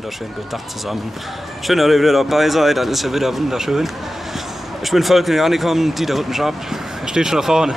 wunderschönen guten Tag zusammen. Schön, dass ihr wieder dabei seid, das ist ja wieder wunderschön. Ich bin Volker Janikom, Dieter Rüttenschab. Er steht schon da vorne.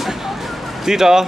Dieter.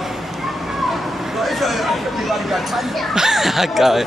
Geil.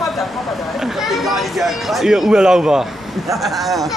Ihr Urlauber.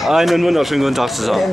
Einen wunderschönen guten Tag zusammen.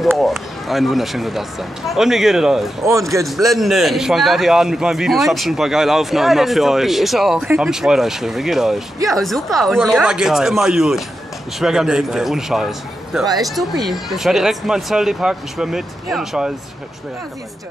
Einen wunderschönen guten Tag zusammen. Und wie geht es euch? Und geht's blenden. Ich fange gerade hier an mit meinem Video. Ich habe schon ein paar geile Aufnahmen gemacht für euch. Ich auch. Haben Freude euch drin. Wie geht es euch? Ja, super. Und Urlauber geht's Geil. immer gut. Ich schwör gerne mit, Denke. äh, ohne Scheiß. War echt supi. Ich werde direkt mein Zelt gepackt, ich schwör mit, Ja. ohne Scheiß. Ich Ja, siehst du.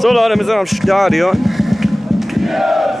So Leute, wir sind am Stadion.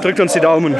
Drückt uns die Daumen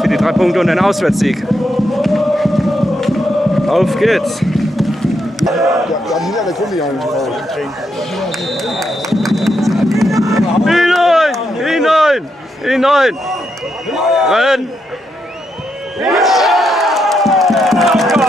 für die drei Punkte und den Auswärtssieg. Auf geht's! Hinein! Hinein! Hinein! Renn!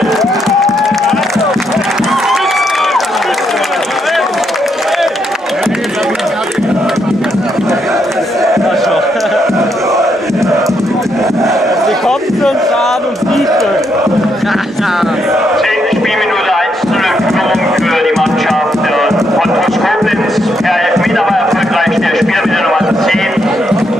Die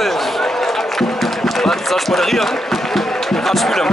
euch? Was soll ich moderieren? Gerade Spieler.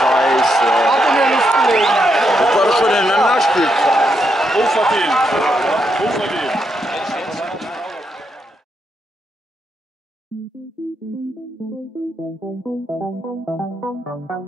Scheiße. Das war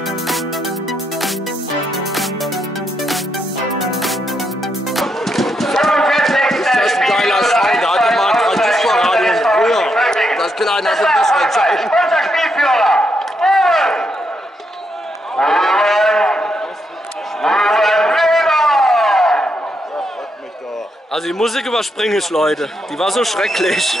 Also die Musik überspringe ich, Leute. Die war so schrecklich.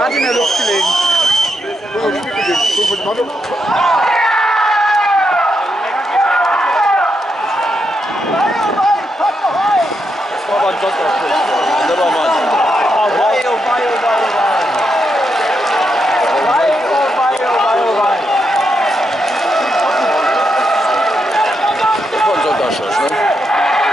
Hat in der Luft gelegen.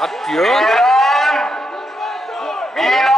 Hat Björn? Milan.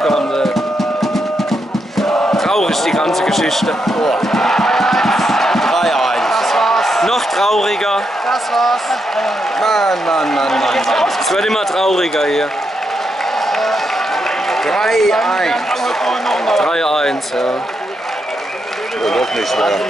Und, äh, traurig die ganze Geschichte. 3-1. Noch trauriger. Mann, Mann, Mann, Mann, Mann. Es wird immer trauriger hier. 3-1. 3-1, ja. Ja, doch nicht mehr.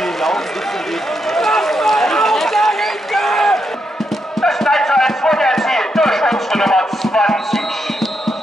Nummer 20.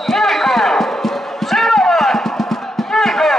Nico Zimmermann. Nico.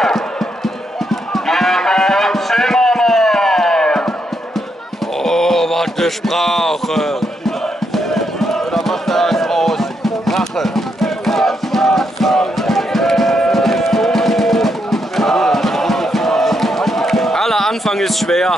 Nico Zimmermann. Oh, was eine Sprache. Oder macht er das aus? Rache. Aller Anfang ist schwer.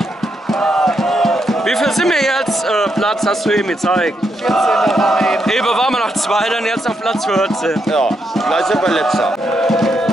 Platz hast du eben gezeigt. 14 Eben waren wir nach zwei, dann jetzt auf Platz 14. Ja, gleich sind wir letzter.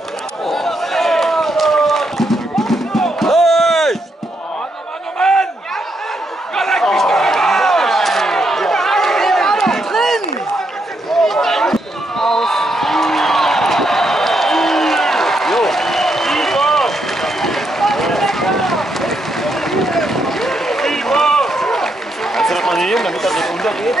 Liebe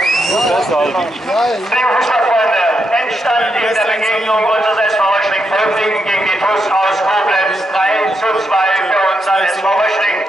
Fußballfreunde, Endstand in der Begegnung unseres SV Röschling Völklingen gegen die TuS aus Koblenz 3 zu 2 für unseren SV Röschling.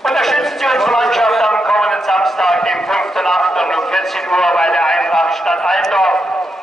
Unterstützen Sie unsere Mannschaft am kommenden Samstag, dem 5.8. um 14 Uhr bei der Eintracht Stadt.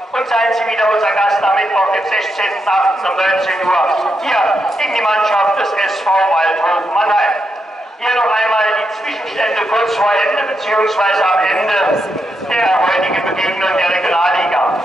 Und seien Sie wieder unser Gast am Mittwoch, dem 16.8. um 19 Uhr, hier gegen die Mannschaft des SV Waldhof Mannheim. Hier noch einmal die Zwischenstände kurz vor Ende bzw. am Ende der heutigen Begegnung der Regionalliga.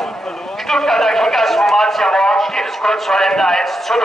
Stuttgarter Kickers Romatia Morgen steht es kurz vor Ende 1 zu 0.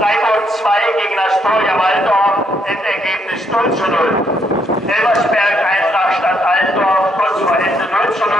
Freiburg 2 gegen Astoria Waldorf, Endergebnis 0 zu 0. Elversberg Eintracht Stadt Altdorf kurz vor Ende 0 zu 0.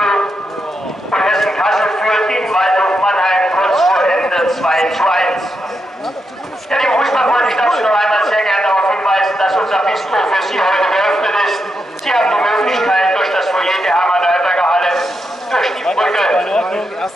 Und Hessen Kassel führt gegen Waldhof Mannheim kurz vor Ende 2 zu 1. Ja, liebe Fußballfreunde, ich darf Sie noch einmal sehr gerne darauf hinweisen, dass unser Bistro für Sie heute geöffnet ist. Sie haben die Möglichkeit, durch das Foyer der Hermann-Neuberger Halle, durch die Brücke,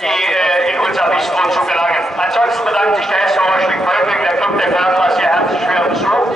die, äh, in unser Bistro zu gelangen. Ansonsten bedankt sich der SV Röschling Völkling, der Club der Fernstraße, sehr herzlich für Ihren Besuch.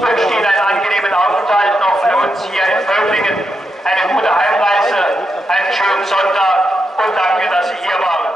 Wünscht Ihnen einen angenehmen Aufenthalt noch bei uns hier in Völklingen, eine gute Heimreise, einen schönen Sonntag und danke, dass Sie hier waren.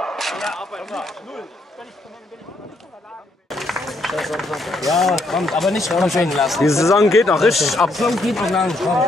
Ja, kommt, aber nicht rumstehen lassen. Die Saison geht noch richtig ab. Saison geht noch lang, komm.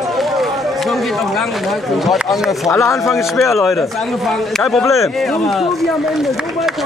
Saison geht noch lang und halt Aller Anfang ist schwer, Leute. angefangen ist. Kein Problem. Okay, so wie am Ende, so weiter.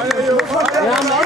Ja, am Ende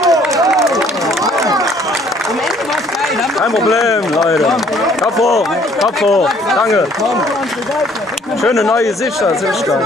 Am Ende war es geil. Kein Problem, Leute. Kopf hoch, Kopf hoch. Danke. Schöne neue Gesichter, das ist geil.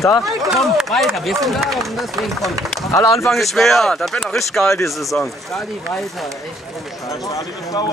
Da? Komm, weiter. Wir sind da und deswegen kommt. Aller Anfang ist schwer. Das wird noch richtig geil, die Saison. Charlie weiter. Echt.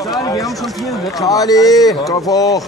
Charlie, wir haben schon viel. Charlie, Kopf hoch.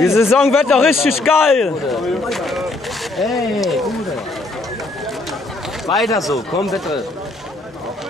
Die Saison wird noch richtig geil. Hey, Gute. Weiter so, komm bitte.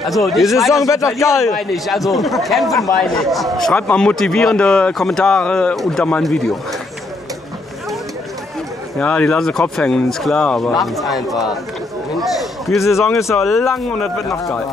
Also Die Saison wird doch geil. Meine ich. Also kämpfen meine ich. Schreibt mal motivierende Kommentare unter mein Video. Ja, die lassen den Kopf hängen, ist klar, aber Macht's einfach. Mensch. die Saison ist noch lang und es wird noch geil.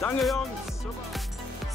Danke, Jungs.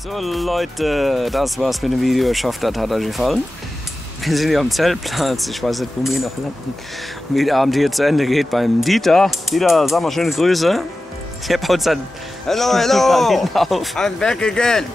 So, Leute, das war's mit dem Video. Ich hoffe, das hat euch gefallen. Wir sind hier am Zeltplatz. Ich weiß nicht, wo wir noch landen. Und wie der Abend hier zu Ende geht beim Dieter. Dieter, sag mal schöne Grüße. Der baut sein Hello, hello. auf. I'm back again.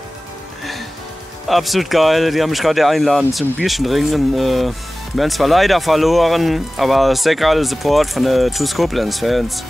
Absolut geil. Die haben mich gerade eingeladen zum Bierchen trinken. Äh, wir haben zwar leider verloren, aber sehr geiler Support von den TuS Koblenz Fans.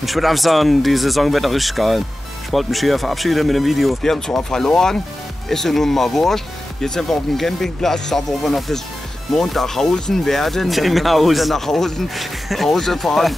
Und ich würde einfach sagen, die Saison wird noch richtig geil. Ich wollte mich hier verabschieden mit dem Video. Wir haben zwar verloren, ist ja nun mal wurscht. Jetzt sind wir auf dem Campingplatz, da wo wir noch bis Montaghausen werden. Dann wir nach Hause fahren.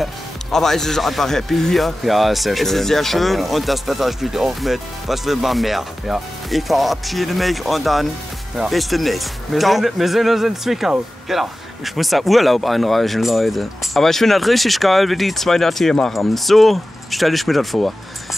Aber es ist einfach happy hier. Ja, ist sehr schön. Es ist sehr schön und das Wetter spielt auch mit. Was will man mehr? Ja. Ich verabschiede mich und dann Ja. bis demnächst. Wir, Ciao. sind, wir sind uns in Zwickau. Genau. Ich muss da Urlaub einreichen, Leute. Aber ich finde das richtig geil, wie die zwei das hier machen. So stelle ich mir das vor.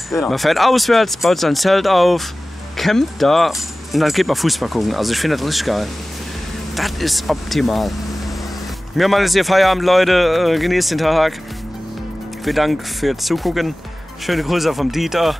Genau. Man fährt auswärts, baut sein Zelt auf, campt da und dann geht man Fußball gucken. Also ich finde das richtig geil. Das ist optimal. Wir machen jetzt hier Feierabend, Leute. Äh, Genießt den Tag. Vielen Dank für Zugucken. Schöne Grüße vom Dieter,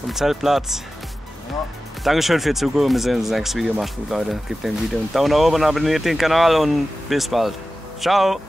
vom Zeltplatz. Dankeschön für Zugucken. Wir sehen uns im nächsten Video. Macht's gut, Leute. Gebt dem Video einen Daumen nach oben, abonniert den Kanal und bis bald. Ciao.